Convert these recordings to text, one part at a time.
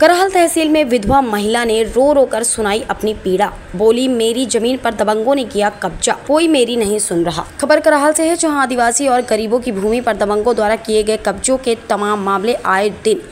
करहल तहसील में विधवा महिला ने रो रो कर सुनाई अपनी पीड़ा। बोली, मेरी ज़मीन पर दबंगों ने किया कब्जा। कोई मेरी नहीं सुन रहा। खबर करहल से है, जहाँ आदिवासी और गरीबों की भूमि पर दबंगों द्वारा किए गए कब्जों के तमाम मामले आए दिन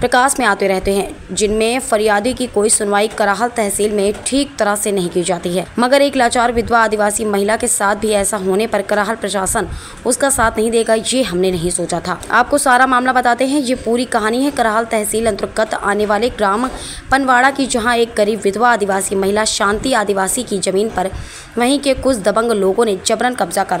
प्रकाश में आते रहते हैं। जिनमें फरियादी की कोई सुनवाई करहल तहसील में ठीक तरह से नहीं की जाती है। मगर एक लाचार विधवा आदिवासी महिला के साथ भी ऐसा होने पर करहल प्रशासन उसका साथ नहीं देगा, ये हमने नहीं सोचा था। आपको सारा मामला बताते हैं। ये पूरी कहानी है करहल तहसील अंतर्गत आने वाले ग्राम पनवाड़ा की, जहाँ एक गरीब विधवा आदिवासी महिला शांति आदिवासी की ज़मीन पर, वहीं के कुछ दबंग लोगों ने जबरन कब्जा कर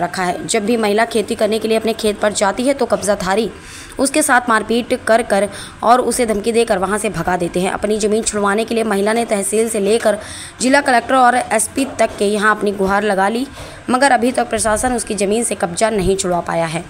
रखा है। जब भी महिला खेती करने के लिए अपने खेत पर जाती है तो कब्जाधारी उसके साथ मारपीट कर कर और उसे धमकी देकर वहाँ से भगा देते हैं। अपनी ज़मीन छुड़वाने के लिए महिला ने तहसील से लेकर जिला कलेक्टर और एसपी तक के यहाँ अपनी गुहार लगा ली, मगर अभी तक प्रशासन उसकी ज़मीन से कब्जा नहीं छुड़वा पाया है।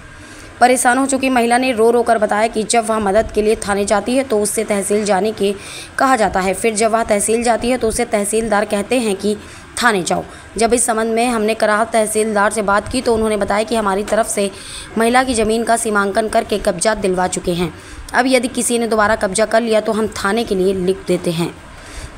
परेशान हो चुकी महिला ने रो रो कर बताया कि जब वह मदद के लिए थाने जाती है तो उससे तहसील जाने के कहा जाता है। फिर जब वह तहसील जाती है तो उसे तहसीलदार कहते हैं कि थाने जाओ। जब इस संबंध में हमने कराह तहसीलदार से बात की तो उन्होंने बताया कि हमारी तरफ़ से महिला की ज़मीन का सीमांकन करके कब्जा दिलवा चुके हैं। अब यदि किसी ने दोबारा कब्जा कर लिया तो हम थाने के लिए लिख देते हैं।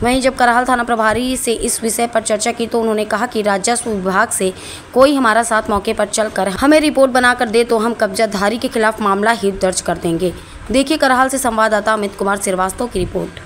वहीं जब करहाल थाना प्रभारी से इस विषय पर चर्चा की तो उन्होंने कहा कि राजस्व विभाग से कोई हमारा साथ मौके पर चलकर हमें रिपोर्ट बनाकर दे तो हम कब्जाधारी के खिलाफ मामला ही दर्ज कर देंगे। देखिए कराहल से संवाददाता अमित कुमार श्रीवास्तव की रिपोर्ट।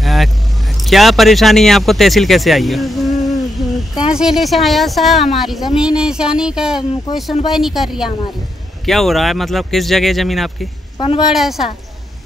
आ, क्या परेशानी है आपको? तहसील कैसे आई है? तहसील से आया सा हमारी ज़मीन है का कोई सुनवाई नहीं कर रही है हमारी। क्या हो रहा है? मतलब किस जगह ज़मीन आपकी? पनवाड़ ऐसा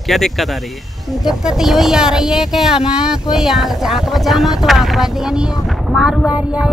क्या दिक्कत आ रही है? दिक्कत यही आ रही है कि हमें कोई आग बजाना तो आग बज नहीं है। मारू आ रही है।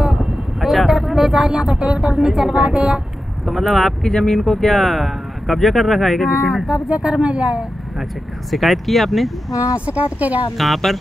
अच्छा। ट्रैक्टर ले जा रही है तो ट्रैक्टर नहीं चलवा दे तो मतलब आपकी ज़मीन को क्या कब्जा कर रखा है क्या किसी हाँ, ने? कब्जे कर में जाए अच्छा शिकायत की आपने? हाँ शिकायत कर कहाँ पर?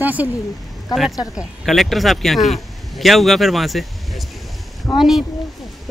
तहसीली कलेक्टर के। कलेक्टर साहब के यहाँ हाँ। की क्या हुआ फिर वहाँ से?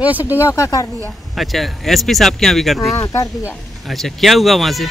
एस डी ओ का कर दिया। अच्छा एसपी साहब के यहाँ भी कर दी? हाँ कर दिया। अच्छा क्या हुआ वहाँ से?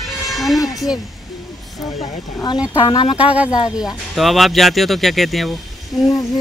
उन्हें थाना में कागज़ आ गया। तो अब आप जाते हो तो क्या कहते हैं वो?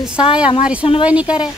साय हमारी सुनवाई नहीं करे।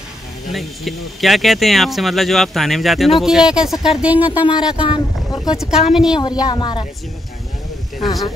नहीं क्या- क्या कहते हैं आपसे? मतलब जो आप थाने में जाते हैं तो वो नौकरी कैसे कर देंगे तुम्हारा काम? और कुछ काम नहीं हो रहा हमारा। हाँ हाँ।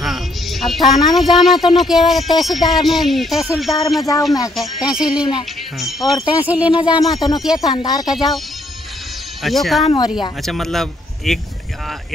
हाँ। अब थाना में जाना तो नो कहेगा तहसीलदार में तहसीलदार में जाओ मैं तहसीली में। हाँ। और तहसीली में जाना तो नो किया थानदार का जाओ। यो अच्छा। काम हो रहा अच्छा मतलब एक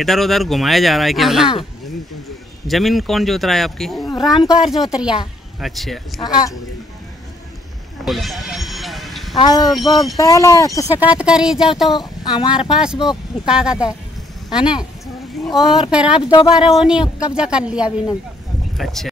इधर उधर घुमाया जा रहा है केवल हाँ। आपको? ज़मीन कौन जोत रहा है आपकी? राम कौर जोतरिया अच्छा। आ- और वो पहले शिकायत करी जब तो हमारे पास वो कागज़ है है ना? और फिर अब दोबारा वो नहीं कब्जा कर लिया अभी ने। अच्छा।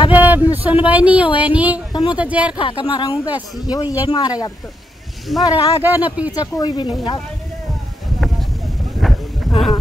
अब सुनवाई नहीं हुए नहीं तो मैं तो जहर खा कर मरा हूँ बस यही है मारे अब तो। मारे आगे न पीछे कोई भी नहीं अब हाँ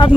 अब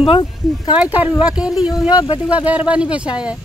काय करूँ? अकेली हूँ यो बदुआ बेरबानी बेचाए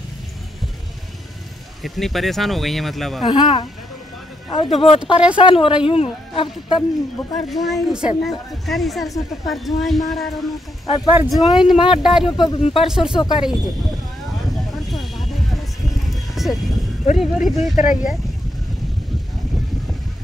इतनी परेशान हो गई है मतलब आप? हाँ। अब तो बहुत परेशान हो रही हूँ। अब तो तब पर जुआइन से करी सरसों तो पर जुआइन मारा रहो और पर जुआइन मार डारियो पर पर सरसों करी जे। बुरी बुरी बीत रही है।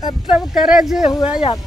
अब तब करे जे हुआ अब